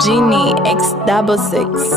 Genie X double six.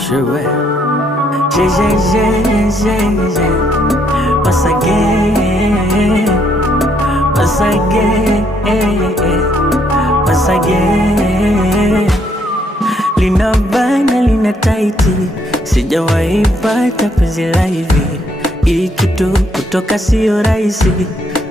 Je vais. J'ai, j'ai, j'ai, j'ai, again. Once again. Once again. Lina bana, lina taiti. Sijawahi pata penzi la hivi. Hii kitu kutoka sio rahisi.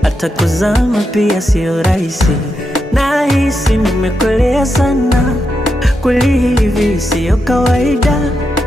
Hata kuzama pia sio rahisi. Nahisi nimekolea sana. Kweli hivi siyo kawaida,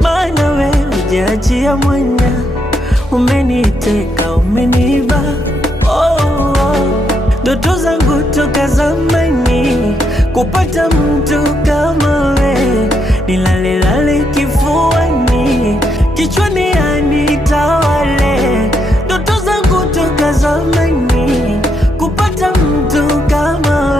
maana we hujaachia mwanya, umeniteka umeniba. Oh, oh. Ndoto zangu toka zamani kupata mtu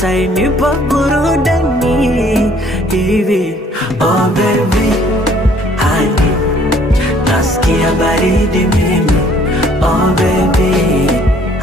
atainipa burudani hivi. Oh baby, hani nasikia baridi mimi. Oh baby,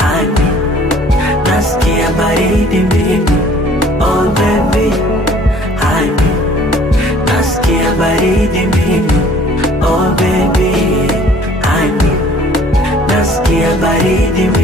hani nasikia baridi mimi. Oh baby, hani nasikia baridi mimi. Oh baby, hani nasikia baridi mimi.